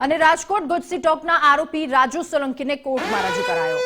અને રાજકોટ ગુજસી ટોકના આરોપી રાજુ સોલંકીને કોર્ટમાં રજૂ કરાયો.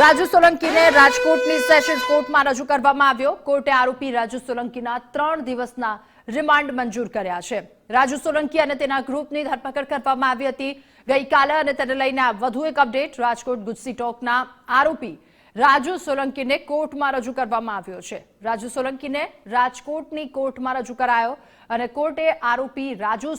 રાજુ સોલંકીને રાજકોટની સેશન્સ કોર્ટમાં રજૂ કરવામાં આવ્યો. કોર્ટે આરોપી રાજુ સોલંકીના ત્રણ દિવસના રિમાન્ડ મંજૂર કર્યા છે. રાજુ સોલંકી અને તેના ગ્રુપની ધરપકડ કરવામાં આવી હતી. ગઈકાલે અને તેને લઈને વધુ એક અપડેટ રાજકોટ ગુજસી ટોકના આરોપી રાજુ સોલંકીને કોર્ટમાં રજૂ કરવામાં આવ્યો છે. રાજુ સોલંકીને રાજકોટની કોર્ટમાં રજૂ કરાયો અને કોર્ટે આરોપી રાજુ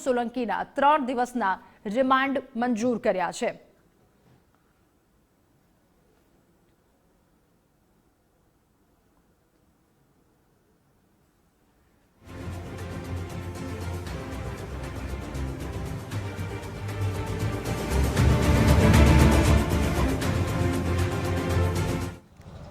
સોલંકીના ત્રણ દિવસના રિમાન્ડ મંજૂર કર્યા છે.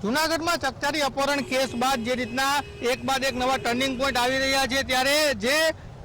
જૂનાગઢમાં ચકચારી અપહરણ કેસ બાદ જે રીતના એક બાદ એક નવા ટર્નિંગ પોઈન્ટ આવી રહ્યા છે, ત્યારે જે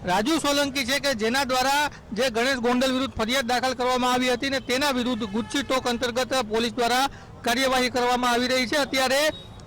રાજુ સોલંકી છે કે જેના દ્વારા જે ગણેશ ગોંડલ વિરુદ્ધ ફરિયાદ દાખલ કરવામાં આવી હતી ને તેના વિરુદ્ધ ગુચ્છી ટોક અંતર્ગત પોલીસ દ્વારા કાર્યવાહી કરવામાં આવી રહી છે. અત્યારે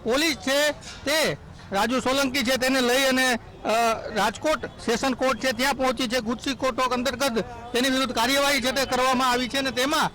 પોલીસ છે તે રાજુ સોલંકી છે તેને લઈ અને રાજકોટ, સેશન કોર્ટ છે ત્યાં પહોંચી છે. ગુચ્છી કોર્ટ અંતર્ગત તેની વિરુદ્ધ કાર્યવાહી છે તે કરવામાં આવી છે અને તેમાં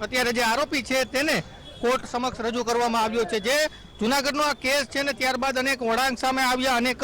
અત્યારે જે આરોપી છે તેને કોર્ટ સમક્ષ રજૂ કરવામાં આવ્યો છે. જે જુનાગઢનો આ કેસ છે ને ત્યારબાદ અનેક વળાંક સામે આવ્યા, અનેક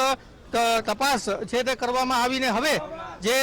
તપાસ છે તે કરવામાં આવીને હવે જે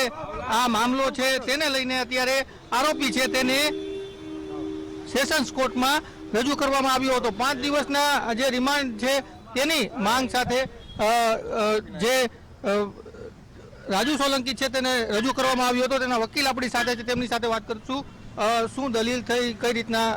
આ મામલો છે તેને લઈને અત્યારે આરોપી છે તેને સેશન્સ કોર્ટમાં રજૂ કરવામાં આવ્યો હતો. પાંચ દિવસના જે રિમાન્ડ છે તેની માંગ સાથે જે રાજુ સોલંકી છે તેને રજૂ કરવામાં આવ્યો હતો. તેના વકીલ આપણી સાથે છે, તેમની સાથે વાત કરશું. શું દલીલ થઈ, કઈ રીતના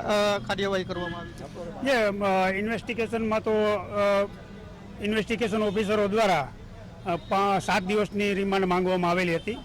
કાર્યવાહી કરવામાં આવી છે? ઇન્વેસ્ટિગેશનમાં તો ઇન્વેસ્ટિગેશન ઓફિસરો દ્વારા સાત દિવસની રિમાન્ડ માંગવામાં આવેલી હતી.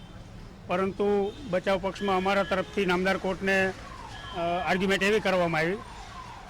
પરંતુ બચાવ પક્ષમાં અમારા તરફથી નામદાર કોર્ટને આર્ગ્યુમેન્ટ એવી કરવામાં આવી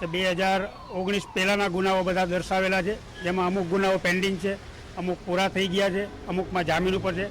કે બે હજાર ઓગણીસ પહેલાંના ગુનાઓ બધા દર્શાવેલા છે. જેમાં અમુક ગુનાઓ પેન્ડિંગ છે, અમુક પૂરા થઈ ગયા છે, અમુકમાં જામીન ઉપર છે.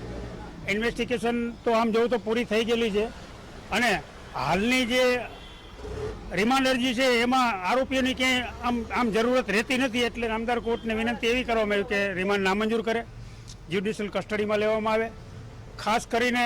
ઇન્વેસ્ટિગેશન તો આમ જોવું તો પૂરી થઈ ગયેલી છે. અને હાલની જે રિમાન્ડ અરજી છે, એમાં આરોપીઓની ક્યાંય આમ આમ જરૂરત રહેતી નથી. એટલે નામદાર કોર્ટને વિનંતી એવી કરવામાં આવી કે રિમાન્ડ નામંજૂર કરે. જ્યુડિશિયલ કસ્ટડીમાં લેવામાં આવે. ખાસ કરીને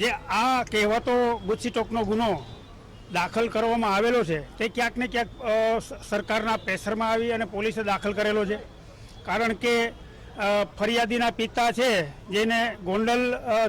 જે આ કહેવાતો ગુચ્છી ટોકનો ગુનો દાખલ કરવામાં આવેલો છે, તે ક્યાંક ને ક્યાંક સરકારના પ્રેશરમાં આવી અને પોલીસે દાખલ કરેલો છે. કારણ કે ફરિયાદીના પિતા છે, જેને ગોંડલ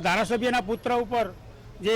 ધારાસભ્યના પુત્ર ઉપર જે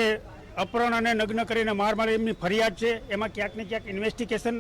અપહરણ અને નગ્ન કરીને માર મારી એમની ફરિયાદ છે, એમાં ક્યાંક ને ક્યાંક ઇન્વેસ્ટિગેશન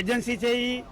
એજન્સી છે એ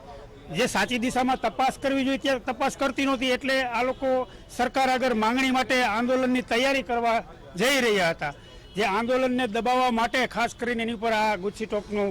જે સાચી દિશામાં તપાસ કરવી જોઈએ ત્યાં તપાસ કરતી નહોતી એટલે આ લોકો સરકાર આગળ માંગણી માટે આંદોલનની તૈયારી કરવા જઈ રહ્યા હતા. જે આંદોલનને દબાવવા માટે ખાસ કરીને એની ઉપર આ ગુચ્છી ટોકનો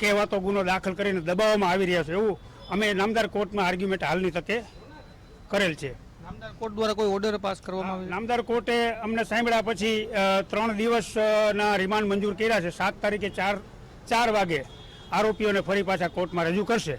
કહેવાતો ગુનો દાખલ કરીને દબાવવામાં આવી રહ્યા છે એવું અમે નામદાર કોર્ટમાં આર્ગ્યુમેન્ટ હાલની તકે કરેલ છે. નામદાર કોર્ટ દ્વારા કોઈ ઓર્ડર પાસ કરવામાં આવ્યો? નામદાર કોર્ટે અમને સાંભળ્યા પછી ત્રણ દિવસના રિમાન્ડ મંજૂર કર્યા છે. સાત તારીખે ચાર ચાર વાગે આરોપીઓને ફરી પાછા કોર્ટમાં રજૂ કરશે.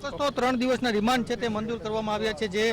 તો ત્રણ દિવસના રિમાન્ડ છે તે મંજૂર કરવામાં આવ્યા છે. જે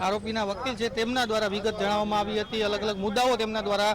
આરોપીના વકીલ છે તેમના દ્વારા વિગત જણાવવામાં આવી હતી. અલગ અલગ મુદ્દાઓ તેમના દ્વારા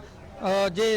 જે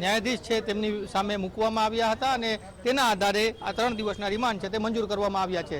ન્યાયાધીશ છે તેમની સામે મૂકવામાં આવ્યા હતા અને તેના આધારે આ ત્રણ દિવસના રિમાન્ડ છે તે મંજૂર કરવામાં આવ્યા છે.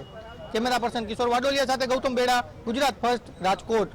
કેમેરા પર્સન કિશોર વાડોલિયા સાથે ગૌતમ બેડા, ગુજરાત ફર્સ્ટ, રાજકોટ.